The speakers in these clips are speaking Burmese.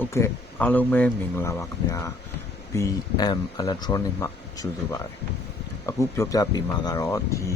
ဟုတ်ကဲ့အားလုံးပဲမင်္ဂလာပါခင်ဗျာ BM Electronic မှကြိုဆိုပါတယ်အခုပြောပြပေးမှာကတော့ဒီ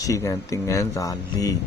ခြေခံသင်ငန်းစာလေး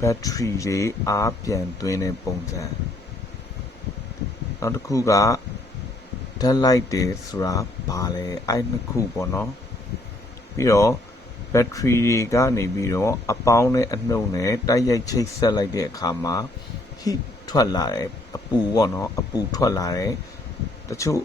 ဘက်ထရီတွေအားပြန်သွင်းတဲ့ပုံစံနောက်တစ်ခုကဓာတ်လိုက်တွေဆိုတာဘာလဲအဲ့နှစ်ခုပေါ့နော်ပြီးတော့ဘက်ထရီတွေကနေပြီးတော့အပေါင်းနဲ့အနှုတ်နဲ့တိုက်ရိုက်ချိတ်ဆက်လိုက်တဲ့အခါမှာ heat ထွက်လာတယ် အပူပေါ့နော်အပူထွက်လာတယ်တချို့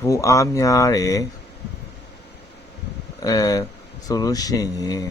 ဘိုးအားများတယ်အဲဆိုလို့ရှိရင်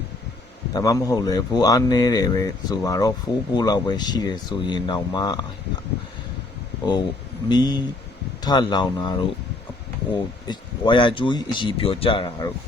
ဒါမှမဟုတ်လေဘိုးအားနည်းတယ်ပဲဆိုတော့4ဘိုးလောက်ပဲရှိတယ်ဆိုရင်တော့မှဟိုမီးထလောင်တာတို့ဟိုဝါယာကြိုးကြီးအရှိပြောကြတာတို့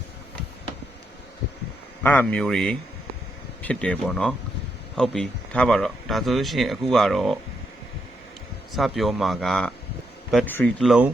အဲ့အမျိုးတွေဖြစ်တယ်ပေါ့နော်ဟုတ်ပြီထားပါတော့ဒါဆိုလို့ရှိရင်အခုကတော့ စပြောမှာကဘက်ထရီတစ်လုံး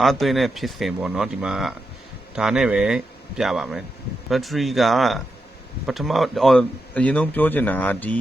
အားသွင်းတဲ့ဖြစ်စဉ်ပေါ့နော်ဒီမှာဒါနဲ့ပဲပြပါမယ်ဘက်ထရီကပထမအော်အရင်ဆုံးပြောချင်တာကဒီ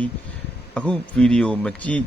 အခုဗီဒီယိုမကြည့်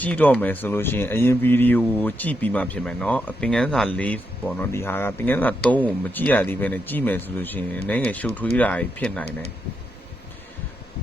ကြည့်တော့မယ်ဆိုလို့ရှိရင်အရင်ဗီဒီယိုကိုကြည့်ပြီးမှဖြစ်မယ်เนาะသင်ခန်းစာ၄ပေါ့နော်ဒီဟာကသင်ခန်းစာ၃ကိုမကြည့်ရသေးဘဲနဲ့ကြည့်မယ်ဆိုလို့ရှိရင်နိုင်ငံရှုပ်ထွေးတာကြီးဖြစ်နိုင်တယ်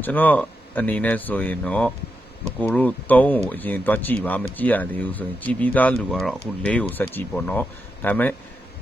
ကျွန်တော်အနေနဲ့ဆိုရင်တော့အ ကိုတို့၃ကိုအရင်သွားကြည့်ပါမကြည့်ရသေးဘူးဆိုရင်ကြည့်ပြီးသားလူကတော့အခု၄ကိုဆက်ကြည့်ပေါ့နော်ဒါပေမဲ့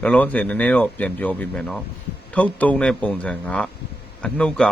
လောလောဆယ်နည်းနည်းတော့ပြန်ပြောပြမယ်နော်ထုတ်သုံးတဲ့ပုံစံကအနှုတ်က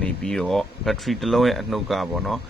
နေပြီးတော့ battery တစ်လုံးရဲ့အနှုတ်ကပေါ့နော်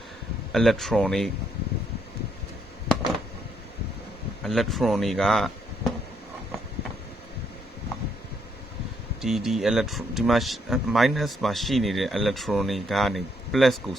electronic electronic ကဒီဒီ electro ဒီမှာ minus မှာရှိနေတဲ့ electronic ကနေ plus ကို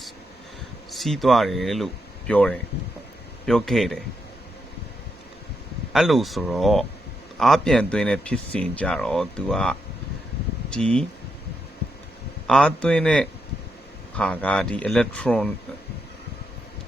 စီးသွားတယ်လို့ပြောတယ်ပြောခဲ့တယ်အဲ့လိုဆိုတော့အားပြန်သွင်းတဲ့ဖြစ်စဉ်ကြတော့ तू ကဒီအားသွင်းတဲ့ဟာကဒီ electron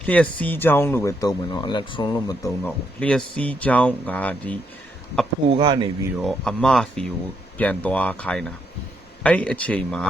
လျှက်စီးချောင်းလို့ပဲသုံးမယ်နော် electron လို့မသုံးတော့ဘူးလျှက်စီးချောင်းကဒီအဖိုကနေပြီးတော့အမစီကိုပြန်သွားခိုင်းတာအဲ့ဒီအချိန်မှာ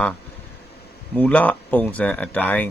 မူလပုံစံအတိုင်း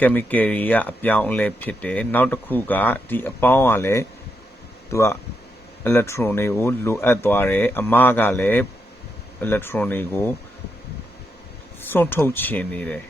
chemical တွေကအပြောင်းအလဲဖြစ်တယ်နောက်တစ်ခုကဒီအပေါင်းကလည်းသူက electron တွေကိုလိုအပ်သွားတယ်အမကလည်း electron တွေကိုစွန့်ထုတ်ချင်နေတယ်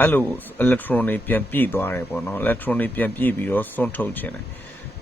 အဲ့လို electron တွေပြန်ပြည့်သွားတယ်ပေါ့နော် electron တွေပြန်ပြည့်ပြီးတော့စွန့်ထုတ်ချင်တယ်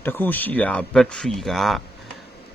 တခုရှိတာ battery က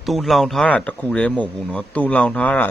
တူလောင်ထားတာတခုတည်းမဟုတ်ဘူးเนาะတူလောင်ထားတာ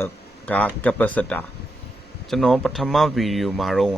က capacitor ကျွန်တော်ပထမဗီဒီယိုမှာတော့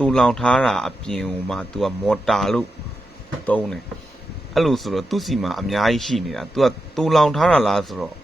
ကတူလောင်ထားတာအပြင်ဟိုမှာ तू ကမော်တာလို့သုံးတယ်အဲ့လိုဆိုတော့သူ့စီမှာအများကြီးရှိနေတာ तू ကတူလောင်ထားတာလားဆိုတော့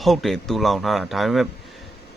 ဟုတ်တယ်တူလောင်ထားတာဒါပေမဲ့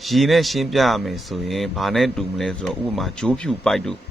ရေနဲ့ရှင်းပြရမယ်ဆိုရင်ဘာနဲ့တူမလဲဆိုတော့ဥပမာဂျိုးဖြူပိုက်တို့ဥ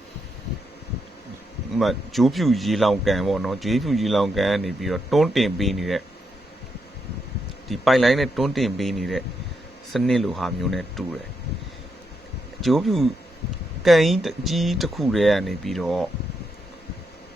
ပမာဂျိုးဖြူရေလောင်ကန်ပေါ့နော်ဂျိုးဖြူရေလောင်ကန်ကနေပြီးတော့တွန်းတင်ပေးနေတဲ့ဒီပိုက်လိုင်းနဲ့တွန်းတင်ပေးနေတဲ့စနစ်လိုဟာမျိုးနဲ့တူတယ်ဂျိုးဖြူ ကန်ကြီးကြီးတစ်ခုတည်းကနေပြီးတော့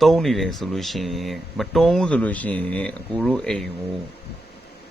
တုံးနေတယ်ဆိုလို့ရှိရင်မတုံးဘူးဆိုလို့ရှိရင်အကိုတို့အိမ်ကို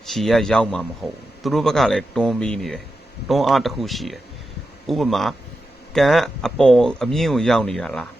ခြီရရောက်မှာမဟုတ်ဘူးသူတို့ဘက်ကလည်းတွန်းပြီးနေတယ်တွန်းအားတစ်ခုရှိတယ်ဥပမာကန်အပေါ်အမြင့်ကိုရောက်နေတာလား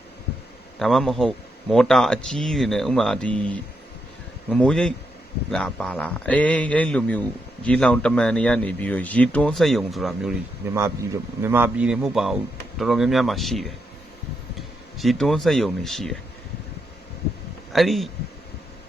ဒါမှမဟုတ်မော်တာအကြီးတွေနဲ့ဥပမာဒီငမိုးရိပ် လာပါလားအေးအဲ့လိုမျိုးရေလောင်တမန်တွေကနေပြီးတော့ရေတွန်းဆက်ယုံဆိုတာမျိုးတွေမြန်မာပြည်မြန်မာပြည်နေမဟုတ်ပါဘူးတော်တော်များများမှာရှိတယ်ရေတွန်းဆက်ယုံတွေရှိတယ်အဲ့ဒီ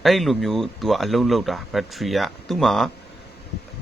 အဲ့လိုမျိုးသူကအလုံးလောက်တာဘက်ထရီကသူ့မှာ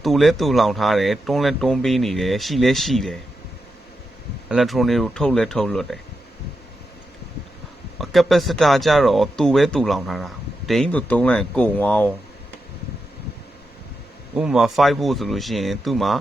သူလဲသူလောင်ထားတယ်တွန်းလဲတွန်းပေးနေတယ်ရှိလဲရှိတယ်အီလက်ထရွန်တွေကိုထုတ်လဲထုတ်လွတ်တယ်ကပက်စတာကြတော့သူပဲသူလောင်ထားတာဒိန်းသူသုံးလိုက်ကုန်သွားအောင် ဥပမာ5 volt ဆိုလို့ရှိရင်သူ့မှာ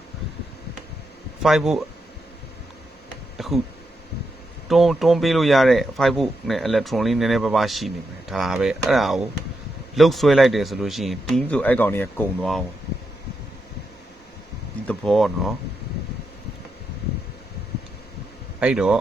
5 volt အခုတွန်းတွန်းပေးလို့ရတဲ့5 volt နဲ့ electron လေးနည်းနည်းပါးပါးရှိနေမယ်ဒါပဲအဲ့ဒါကိုလှုပ်ဆွဲလိုက်တယ်ဆိုလို့ရှိရင်တင်းဆိုအဲ့ကောင်တွေကကုန်သွားအောင်ဒီသဘောနော်အဲ့တော့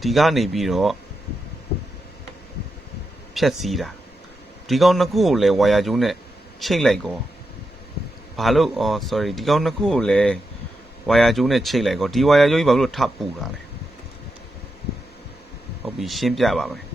ဒီကနေပြီးတော့ဖြတ်စည်းတာဒီကောင်နှစ်ခုကိုလည်းဝါယာကျိုးနဲ့ချိတ်လိုက်ကော ဘာလို့အော် sorry ဒီကောင်နှစ်ခုကိုလည်းဝါယာကျိုးနဲ့ချိတ်လိုက်ကောဒီဝါယာကျိုးကြီးဘာလို့ထပ်ပူတာလဲဟုတ်ပြီရှင်းပြပါမယ်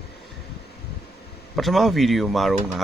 ပထမဗီဒီယိုမှာတော့ငါ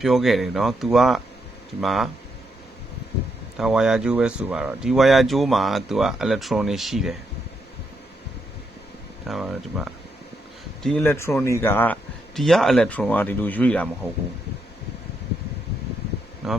ပြောခဲ့တယ်เนาะ तू ကဒီမှာဒါဝါယာကျိုးပဲဆိုပါတော့ဒီဝါယာကျိုးမှာ तू က electron တွေရှိတယ်ဒါပါတော့ဒီမှာဒီ electron တွေကဒီက electron ကဒီလိုရွေ့တာမဟုတ်ဘူးเนาะ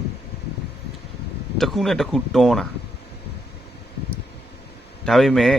တစ်ခုနဲ့တစ်ခုတွန်းတာဒါပေမဲ့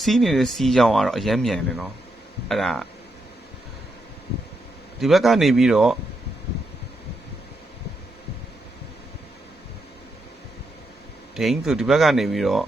စီးနေတဲ့စီးကြောင်းကတော့အယမ်းမြန်တယ်နော်အဲ့ဒါဒီဘက်ကနေပြီးတော့ဒိန်းဆိုဒီဘက်ကနေပြီးတော့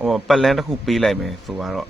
ဟိုပတ်လန်းတစ်ခုပေးလိုက်မယ်ဆိုတော့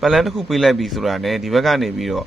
ပတ်လန်းတစ်ခုပေးလိုက်ပြီဆိုတာ ਨੇ ဒီဘက်ကနေပြီးတော့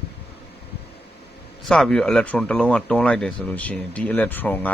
စပြီးတော့ electron တစ်လုံးကတွန်းလိုက်တယ်ဆိုလို့ရှိရင်ဒီ electron က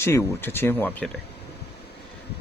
ရှေ့ကိုချက်ချင်းဟိုဖြစ်တယ်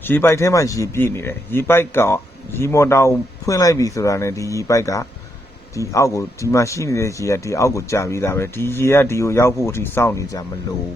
ရေပိုက်ထဲမှာရေပြည့်နေတယ်ရေပိုက်ကရေမော်တာကိုဖွင့်လိုက်ပြီဆိုတာ ਨੇ ဒီရေပိုက်ကဒီအောက်ကိုဒီမှာရှိနေတဲ့ရေကဒီအောက်ကိုကျပြီးသားပဲဒီရေကဒီကိုရောက်ဖို့အထိစောင့်နေကြမလို့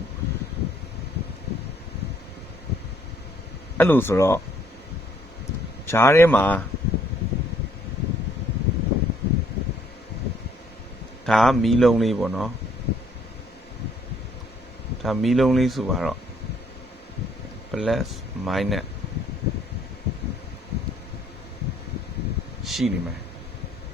အဲ့လိုဆိုတော့ဂျားထဲမှာ ဒါကမီးလုံးလေးပေါ့နော်ဒါမီးလုံးလေးဆိုပါတော့ plus minus ရှိနေမယ်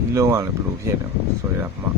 မီးလုံးကလည်းဘယ်လိုဖြစ်နေလဲဆိုရမှာ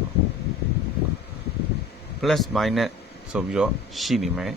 plus minus ဆိုပြီးတော့ရှိနေမယ်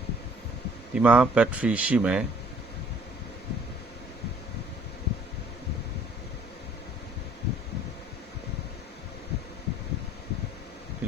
ဒီမှာ battery ရှိမယ်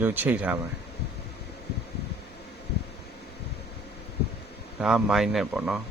လိုချိတ်ထားမယ်ဒါက minus ပေါ့နော်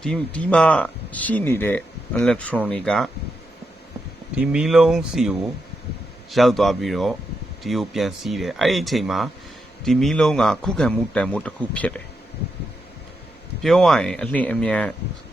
ဒီဒီမှာရှိနေတဲ့ electron တွေကဒီမီးလုံးစီကိုရောက်သွားပြီးတော့ဒီကိုပြန်စီးတယ်အဲ့ဒီအချိန်မှာဒီမီးလုံးကခုခံမှုတန်ဖိုးတစ်ခုဖြစ်တယ်ပြောရရင်အလင်းအမြန်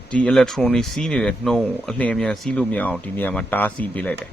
ဒီ electron တွေစီးနေတဲ့နှုံးကိုအလင်းအမြန်စီးလို့မရအောင်ဒီနေရာမှာတားဆီးပေးလိုက်တယ်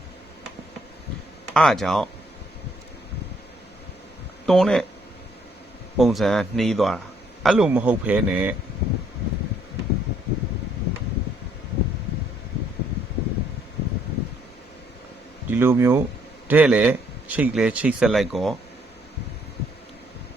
အားကြောင့်တွန်းတဲ့ပုံစံနှီးသွားတာအဲ့လိုမဟုတ်ဘဲနဲ့ဒီလိုမျိုးတဲ့လေချိတ်လဲချိတ်ဆက်လိုက်ကော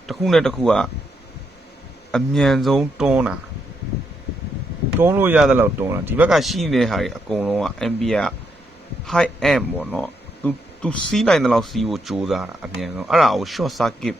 တစ်ခုနဲ့တစ်ခုကအမြန်ဆုံးတွန်းတာတွန်းလို့ရတဲ့လောက်တွန်းတာဒီဘက်ကရှိနေတဲ့ဟာတွေအကုန်လုံးက ampere high amp ပေါ့နော် သူသူစီးနိုင်တဲ့လောက်စီးဖို့ကြိုးစားတာအမြန်ဆုံးအဲ့ဒါကို short circuit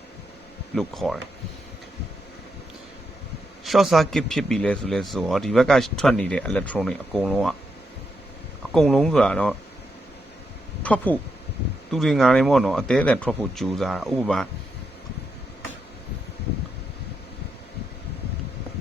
လို့ခေါ်တယ် short circuit ဖြစ်ပြီလဲဆိုလဲဆိုတော့ဒီဘက်ကထွက်နေတဲ့ electron တွေအကုန်လုံးကအကုန်လုံးဆိုတာတော့ထွက်ဖို့သူတွေငါနေမို့နော်အသေးအံထွက်ဖို့ကြိုးစားတာဥပမာ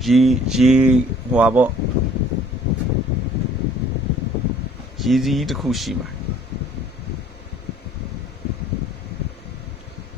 ရေရေဟွာပေါ့ရေစီးတစ်ခုရှိမှာ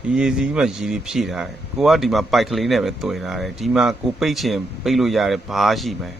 ဒီရေစီးမှာရေတွေဖြည့်ထားတယ်ကိုကဒီမှာပိုက်ကလေးနဲ့ပဲတွေ့ထားတယ်ဒီမှာကိုပိတ်ချင်ပိတ်လို့ရတယ်ဘားရှိမယ်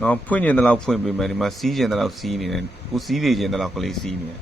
နော်ဖွင့်ကျင်တဲ့လောက်ဖွင့်ပေးမယ်ဒီမှာစီးကျင်တဲ့လောက်စီးနေတယ်ကိုစီးနေကျင်တဲ့လောက်ကလေးစီးနေတယ်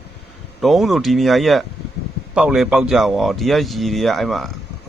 တုံးဆိုဒီနေရာကြီးကပေါက်လဲပေါက်ကြသွားဒီကရေတွေကအဲ့မှာ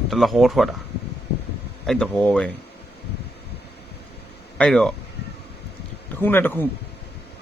တလဟောထွက်တာအဲ့တဘောပဲအဲ့တော့တစ်ခုနဲ့တစ်ခု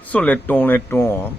စွတ်လဲတွန်းလဲတွန်းအောင်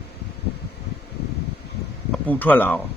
အပူထွက်လာအောင်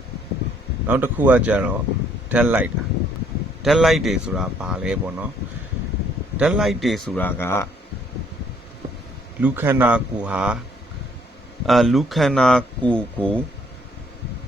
နောက်တစ်ခုကကြတော့ dead light တာ dead light တွေဆိုတာဘာလဲပေါ့နော် dead light တွေဆိုတာကလူခန္ဓာကိုယ်ဟာအာလူခန္ဓာကိုယ်ကို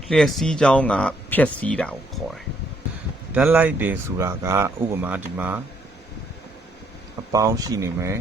လျှက်စီးကြောင်းကဖြက်စီးတာကိုခေါ်တယ်။ dead light တွေဆိုတာကဥပမာဒီမှာအပေါင်းရှိနေမယ်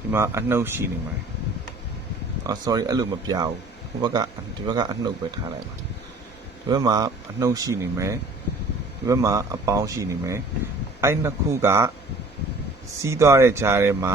ဒီမှာအနှုတ်ရှိနေမယ်အော် sorry အဲ့လိုမပြဘူးဟိုဘက်ကဒီဘက်ကအနှုတ်ပဲထားလိုက်ပါ ဒီဘက်မှာအနှုတ်ရှိနေမယ်ဒီဘက်မှာအပေါင်းရှိနေမယ်အဲ့နှစ်ခုကစီးသွားတဲ့ကြားထဲမှာ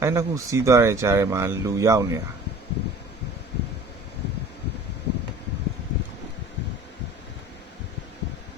အဲ့နှစ်ခုစီးသွားတဲ့ကြားထဲမှာလူရောက်နေတာ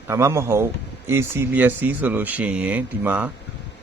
ဒါမှမဟုတ် AC လျက်စီးဆိုလို့ရှိရင်ဒီမှာ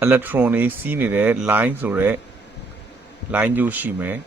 electron တွေစီးနေတဲ့ line ဆိုတဲ့ line ကြိုးရှိမယ်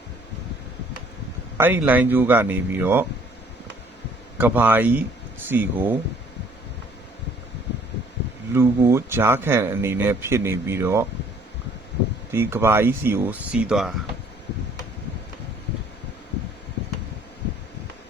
အဲ့ဒီ line ကြိုးကနေပြီးတော့ ကဘာကြီးစီကိုလူကိုဂျားခံအနေနဲ့ဖြစ်နေပြီးတော့ဒီကဘာကြီးစီကိုစီးသွားတာ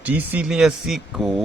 ဒီစီလျက်စီကို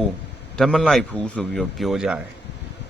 ဓမ္မလိုက်ဘူးဆိုပြီးတော့ပြောကြတယ်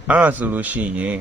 အဲ့ဒါဆိုလို့ရှိရင်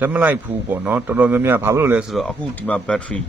ဓမ္မလိုက်ဘူးပေါ့နော်တော်တော်များများဘာလို့လဲဆိုတော့အခုဒီမှာ battery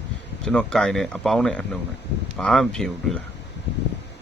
ကျွန်တော်ကင်နေအပေါင်းနဲ့အနှုံနဲ့ဘာမှမဖြစ်ဘူးတွေ့လား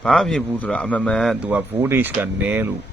ဘာမှမဖြစ်ဘူးဆိုတော့အမှန်မှန်သူက voltage ကနည်းလို့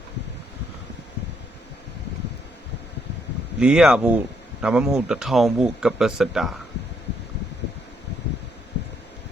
400ဖို့ဒါမှမဟုတ်1000ဖို့ capacitor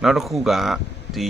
နောက်တစ်ခုကဒီ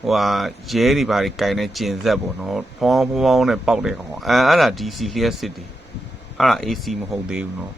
ဟိုဟာရဲတွေဘာတွေကင်နေကျင်ဆက်ပေါ့နော်ဖောင်းဖောင်းဖောင်းနဲ့ပေါက်တဲ့ကောင်အဲအဲ့ဒါ DC လျှက်စစ်တွေအဲ့ဒါ AC မဟုတ်သေးဘူးနော်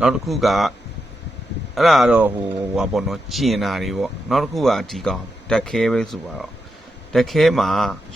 နောက်တစ်ခုက အဲ့ဒါတော့ဟိုဟဟာပေါ့နော်ကျင်တာတွေပေါ့နောက်တစ်ခုကဒီကောင်တက်ခဲပဲဆိုတော့တက်ခဲမှာ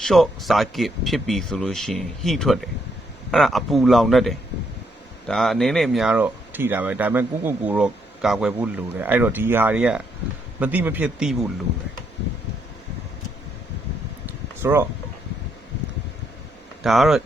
short circuit ဖြစ်ပြီဆိုလို့ရှိရင် heat ထွက်တယ်အဲ့ဒါအပူလောင်တတ်တယ်ဒါအနေနဲ့အများတော့ထိတာပဲဒါပေမဲ့ကိုကိုကိုတော့ကာကွယ်ဖို့လိုတယ်အဲ့တော့ဒီဟာတွေကမတိမဖြစ်သိဖို့လိုတယ်ဆိုတော့ဒါကတော့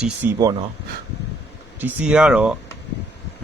DC ပေါ့နော် DC ကတော့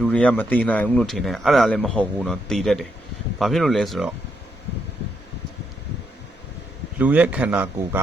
လူတွေကမသိနိုင်ဘူးလို့ထင်တယ်အဲ့ဒါလည်းမဟုတ်ဘူးเนาะသိတတ်တယ်ဘာဖြစ်လို့လဲဆိုတော့လူရဲ့ခန္ဓာကိုယ်က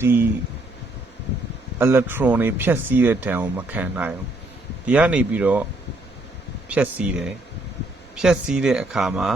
ဒီ electron တွေဖြတ်စည်းတဲ့တံကိုမခံနိုင်ဘူးဒီကနေပြီးတော့ဖြတ်စည်းတယ်ဖြတ်စည်းတဲ့အခါမှာ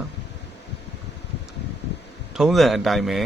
ထုံးစံအတိုင်းပဲ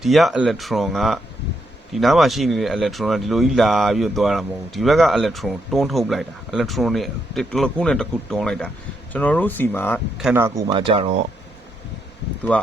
ဒီက electron က ဒီနားမှာရှိနေတဲ့ electron ကဒီလိုကြီးလာပြီးတော့သွားတာမဟုတ်ဘူးဒီဘက်က electron တွန်းထုတ်လိုက်တာ electron တွေတစ်ခုနဲ့တစ်ခုတွန်းလိုက်တာကျွန်တော်တို့စီမှာခန္ဓာကိုယ်မှာကြတော့သူက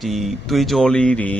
ဒီသွေးကြောလေးတွေ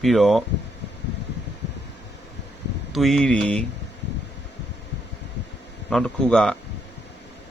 ပြီးတော့သွေးတွေနောက်တစ်ခုက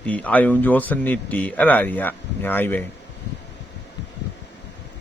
ဒီအာယုံကြောစနစ်တွေအဲ့ဒါတွေကအများကြီးပဲ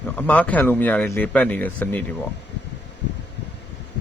နော်အမားခံလို့မရတဲ့လေပတ်နေတဲ့စနစ်တွေပေါ့အ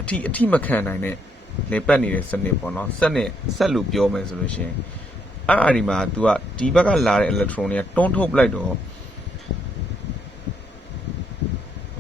ထီအထီမခံနိုင်တဲ့လေပတ်နေတဲ့စနစ်ပေါ့နော်ဆက်နဲ့ဆက်လို့ပြောမယ်ဆိုလို့ရှိရင်အဲ့အဒီမှာ तू ကဒီဘက်ကလာတဲ့ electron တွေကတွန်းထုတ်ပလိုက်တော့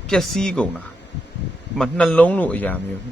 ပျက်စီးကုန်တာမနှလုံးလို့အရာမျိုး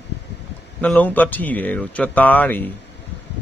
နှလုံးသွားထိတယ်တို့ကြွက်သားတွေ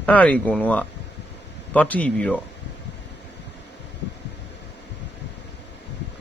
အဲ့အဒီအကုန်လုံးကသွားထိပြီးတော့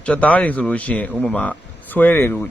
ကြက်သားတွေဆိုလို့ရှိရင်ဥပမာဆွဲတယ်လို့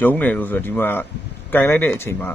ယုံတယ်လို့ဆိုတော့ဒီမှာ ကင်လိုက်တဲ့အချိန်မှာ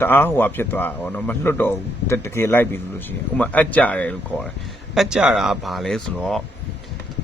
တအားဟိုဟာဖြစ်သွားတာပေါ့နော်မလွတ်တော့ဘူးတကယ်လိုက်ပြီဆိုလို့ရှိရင်ဥပမာအကြတယ်လို့ခေါ်တယ်အကြတာကဘာလဲဆိုတော့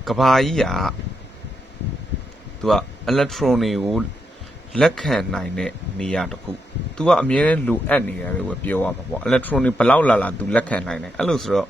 ကဘာကြီးကသူက electron တွေကိုလက်ခံနိုင်တဲ့နေရာတစ်ခု तू ကအမြဲတမ်းလိုအပ်နေတယ်လို့ပဲပြောရမှာပေါ့ electron တွေဘလောက်လာလာ तू လက်ခံနိုင်တယ်အဲ့လိုဆိုတော့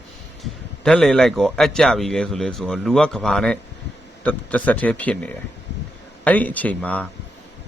ဓာတ်လေလိုက်ကောအကြပြီလဲဆိုလဲဆိုတော့လူကကဘာနဲ့တစ်ဆက်တည်းဖြစ်နေတယ်အဲ့ဒီအချိန်မှာ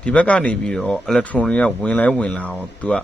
ဒီဘက်ကနေပြီးတော့ electron တွေကဝင်လဲဝင်လာအောင် तू က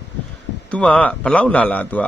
तू ကဘလောက်လာလာ तू က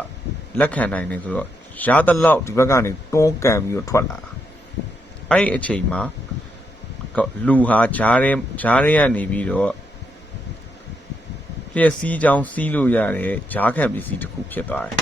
လက်ခံနိုင်တယ်ဆိုတော့ရသလောက်ဒီဘက်ကနေတွန်းကန်ပြီးတော့ထွက်လာတာအဲ့ဒီအချိန်မှာလူဟာဂျားရဲဂျားရဲကနေပြီးတော့လျှက်စီးချောင်းစီးလို့ရတဲ့ဂျားခံပစ္စည်းတစ်ခုဖြစ်သွားတယ်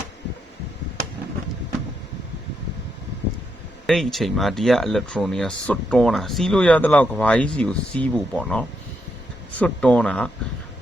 အဲ့ဒီအချိန်မှာဒီက electron တွေကစွတ်တွန်းတာစီးလို့ရတဲ့လောက်ကဘာကြီးစီကိုစီးဖို့ပေါ့နော် စွတ်တွန်းတာ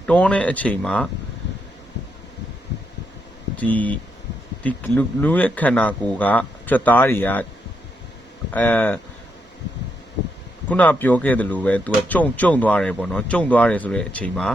တွန်းတဲ့အချိန်မှာဒီဒီလူလူရဲ့ခန္ဓာကိုယ်ကကြွက်သားတွေကအဲခုနပြောခဲ့သလိုပဲသူကကြုံကြုံသွားတယ်ပေါ့နော်ကြုံသွားတယ်ဆိုတဲ့အချိန်မှာ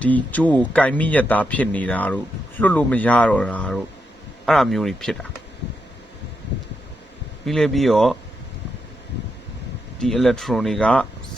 ဒီကျိုးကိုကင်မိရတာဖြစ်နေတာတို့လွတ်လို့မရတော့တာတို့အဲ့အမျိုးတွေဖြစ်တာပြီးလေပြီးတော့ဒီ electron တွေက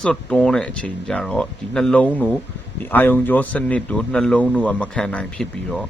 စွတ်တွန်းတဲ့အချိန်ကျတော့ဒီနှလုံးတို့ဒီအာယုံကြောစနစ်တို့နှလုံးတို့ကမခံနိုင်ဖြစ်ပြီးတော့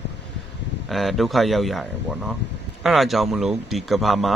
အဲဒုက္ခရောက်ရတယ်ပေါ့နော်အဲ့ဒါကြောင့်မလို့ဒီကဘာမှာ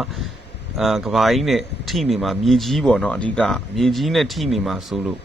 အဲကဘာကြီးနဲ့ထိနေမှာမြေကြီးပေါ့နော်အဓိကမြေကြီးနဲ့ထိနေမှာဆိုလို့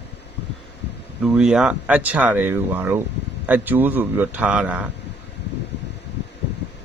လူတွေကအချတယ်လို့ပါတော့အကျိုးဆိုပြီးတော့ထားတာ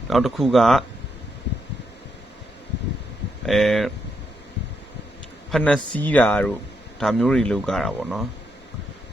နောက်တစ်ခုကအဲဖနစီးတာတို့ ဒါမျိုးတွေလုပ်ကြတာပေါ့နော်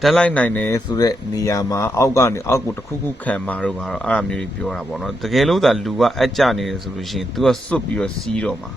တက်လိုက်နိုင်တယ်ဆိုတဲ့နေရာမှာအောက်ကနေအောက်ကိုတစ်ခုခုခံမှာတော့ပါတော့အဲ့အမျိုးတွေပြောတာပေါ့နော်တကယ်လို့သာလူကအကြနေတယ်ဆိုလို့ရှိရင် तू ကစွတ်ပြီးတော့စီးတော့မှာ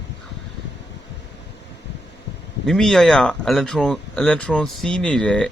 မိမိရရ electron electron စီးနေတဲ့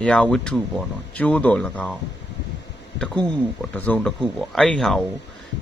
အရာဝတ္ထုပေါ့နော်ကျိုးတော်၎င်းတစ်ခုခုပေါ့တစ်စုံတစ်ခုပေါ့အဲ့ဒီဟာကို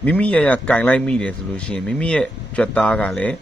မိမိရရကင်လိုက်မိတယ်ဆိုလို့ရှိရင်မိမိရဲ့ကြွက်သားကလည်း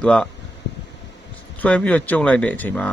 သူက ဆွဲပြီးတော့ကျုံလိုက်တဲ့အချိန်မှာ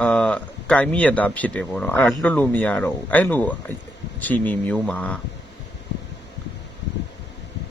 အာကင်မိရတာဖြစ်တယ်ပေါ့နော်အဲ့ဒါလွတ်လို့မရတော့ဘူးအဲ့လိုအခြေအနေမျိုးမှာ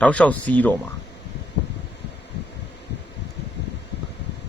တောက်လျှောက်စီးတော့မှာ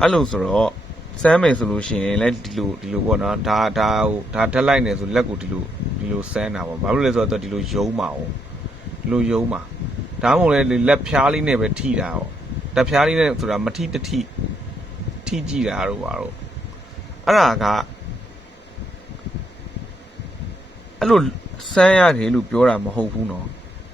အဲ့လိုဆိုတော့စမ်းမယ်ဆိုလို့ရှိရင်လည်းဒီလိုဒီလိုပေါ့နော်ဒါဒါဟိုဒါတက်လိုက်နေဆိုလက်ကိုဒီလိုဒီလိုစမ်းတာပေါ့ဘာလို့လဲဆိုတော့ဒီလိုယုံမှာအောင်ဒီလိုယုံမှာဒါမှမဟုတ်လေလက်ဖျားလေးနဲ့ပဲထိတာပေါ့တက်ဖျားလေးနဲ့ဆိုတာမထိတထိ ထိကြည့်တာတော့ပါတော့အဲ့ဒါကအဲ့လိုစမ်းရတယ်လို့ပြောတာမဟုတ်ဘူးနော်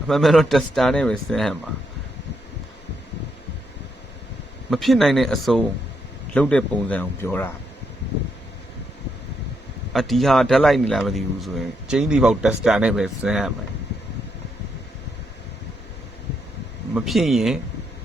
အမှန်မှန်တော့ tester နဲ့ပဲစမ်းရမှာမဖြစ်နိုင်တဲ့အစုံလုပ်တဲ့ပုံစံကိုပြောတာအဒီဟာဓာတ်လိုက်နေလားမသိဘူးဆိုရင်ကျင်းဒီပေါက် tester နဲ့ပဲစမ်းရမယ်မဖြစ်ရင်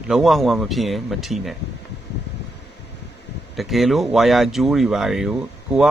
လုံးဝဟိုမှာမဖြစ်ရင်မထိနဲ့ တကယ်လို့ဝါယာကြိုးတွေပါတွေကိုကိုက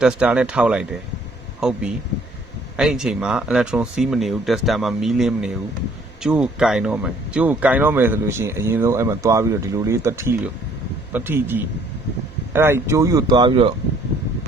tester နဲ့ထောက်လိုက်တယ်ဟုတ်ပြီအဲ့ဒီအချိန်မှာ electron စီးမနေဘူး tester မှာမီးလင်းမနေဘူးကျိုးကိုကင်တော့မယ်ကျိုးကိုကင်တော့မယ်ဆိုလို့ရှိရင်အရင်ဆုံးအဲ့မှာသွားပြီးတော့ဒီလိုလေးတတိလို့တတိကြည့်အဲ့ဒါကြီးကျိုးကြီးကိုသွားပြီးတော့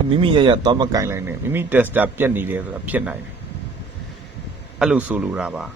မိမိရရသွားမကင်လိုက်နဲ့မိမိ tester ပြက်နေတယ်ဆိုတာဖြစ်နိုင်တယ်အဲ့လိုဆိုလိုတာပါ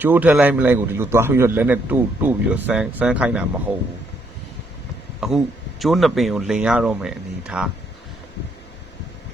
ကျိုးထက်လိုက်မလိုက်ကိုဒီလိုသွားပြီးတော့လက်နဲ့တို့တို့ပြီးတော့စမ်းစမ်းခိုင်းတာမဟုတ်ဘူး အခုကျိုးနှစ်ပင်ကိုလိန်ရတော့မယ်အနေထား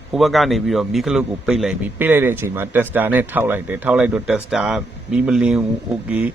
ဟိုဘက်ကနေပြီးတော့မီးခလုတ်ကိုပိတ်လိုက်ပြီးပိတ်လိုက်တဲ့အချိန်မှာ tester နဲ့ထောက်လိုက်တယ်ထောက်လိုက်တော့ tester ကမီးမလင်းဘူး okay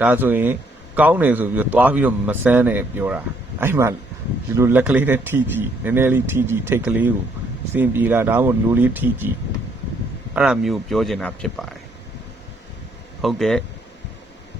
ဒါဆိုရင်ကောင်းတယ်ဆိုပြီးတော့သွားပြီးတော့မစမ်းနဲ့ပြောတာအဲ့မှာဒီလိုလက်ကလေးနဲ့ထိကြည့်နည်းနည်းလေးထိကြည့်ထိတ်ကလေးကိုစင်ပြေလာဒါမှမဟုတ်လူလေးထိကြည့်အဲ့ဒါမျိုးပြောချင်တာဖြစ်ပါတယ်ဟုတ်ကဲ့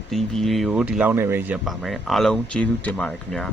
ဒီဗီဒီယိုဒီလောက်နဲ့ပဲရပ်ပါမယ်အားလုံးကျေးဇူးတင်ပါတယ်ခင်ဗျာ